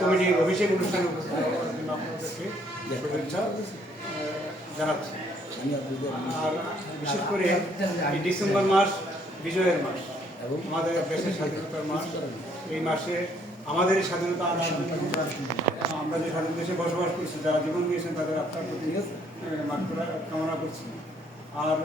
কমিটির অভিষেক অনুষ্ঠানে উপস্থিত হওয়ার জন্য বিশেষ করে ডিসেম্বর মাস বিজয়ের মাস এবং আমাদের দেশের স্বাধীনতার মাস এই মাসে আমাদের স্বাধীনতা আমরা যে স্বাধীন দেশে বসবাস করছি যারা জীবন দিয়েছেন তাদের আপনার প্রতি কামনা করছি আর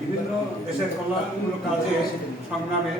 বিভিন্ন দেশের কল্যাণমূলক কাজে সংগ্রামে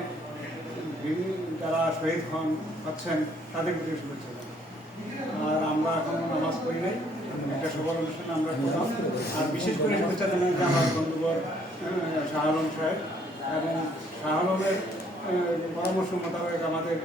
বিভিন্ন যারা শহীদ হন হচ্ছেন তাদের প্রতি শুভেচ্ছা। আর আমরা এখন নামাজ পড়ি নাই একটা সবার অনুষ্ঠানে আমরা করলাম আর বিশেষ করে শুভেচ্ছা জানাই যে আমার বন্ধুবর আহ, শাহ সাহেব এবং শাহ আলমের আহ, পরামর্শ মোতাবেক আমাদের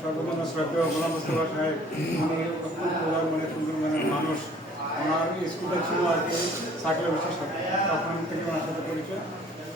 সর্বজন শ্রদ্ধেয় গোলাম মুস্তফা সাহেব উনি অত্যন্ত উদার মনে সুন্দর মানুষ। ওনার স্কুলে ছিল আর কি সাকলে বিশেষ তখন থেকে ওনার সাথে পরিচয়।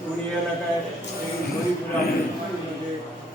উনি এলাকায় এই গরিবগুলো যে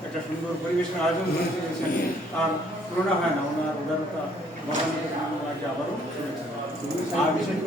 একটা সুন্দর পরিবেশের আয়োজন করে দিয়েছেন তার তুলনা হয় না, ওনার উদারতা আবারও। আর বিশেষ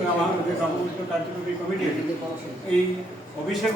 কার্যকরী এই অভিষেক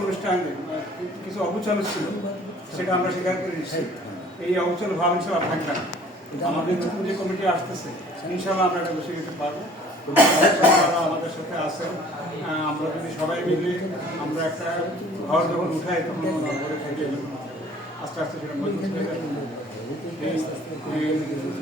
কিছু ছিল, সেটা আমরা এই না। আমাদের যে কমিটি আসতেছে আমরা বসে নিতে পারব। আমাদের সাথে আমরা যদি সবাই মিলে আমরা একটা ঘর যখন উঠাই, তখন ঘরে আস্তে আস্তে সেটা মজবুত হয়ে যাবে।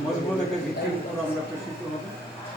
মজবুত একটা ভিত্তির উপর আমরা প্রশিক্ষিত হব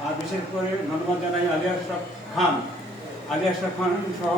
আর বিশেষ করে ধন্যবাদ জানাই আলী আশরাফ খান। আলী আশরাফ খান সহ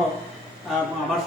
আমার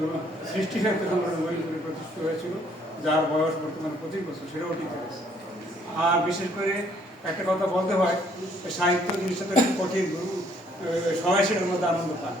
জন্য সৃষ্টি সাহিত্য সংগঠন গরিবপুরে প্রতিষ্ঠিত হয়েছিল, যার বয়স বর্তমানে পঁচিশ বছর, সেটাও ঠিক আছে। আর বিশেষ করে একটা কথা বলতে হয়, সাহিত্য জিনিসটা তো একটু কঠিন, গুরু সবাই সেটার মধ্যে আনন্দ পান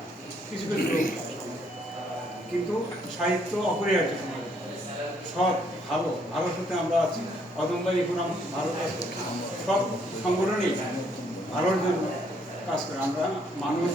কিছু কিছু। কিন্তু সাহিত্য অপরিহার্য সমাজে সব ভালো ভালোর সাথে আমরা আছি। অদম্বাই এখন ভালো কাজ সব সংগঠনই ভালোর জন্য কাজ করে। আমরা মানুষ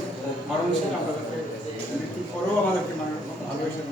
মরণশীল আমরা মৃত্যুর পরেও আমাদেরকে মানুষ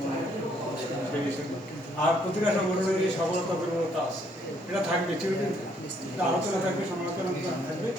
মনে সেই হিসেবে। আর প্রতিটা সংগঠনের যে সফলতা দুর্বলতা আছে। এটা থাকবে, চিরদিন আলোচনা থাকবে সমালোচনা থাকবে।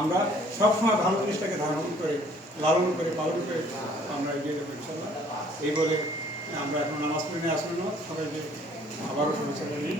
আমরা সবসময় ভালো জিনিসটাকে ধারণ করে, লালন করে, পালন করে আমরা এগিয়ে যাব ইনশাল্লাহ এই বলে আমরা এখন নামাজ পড়ে আসলে না সবাইকে আবারও শুভেচ্ছা জানি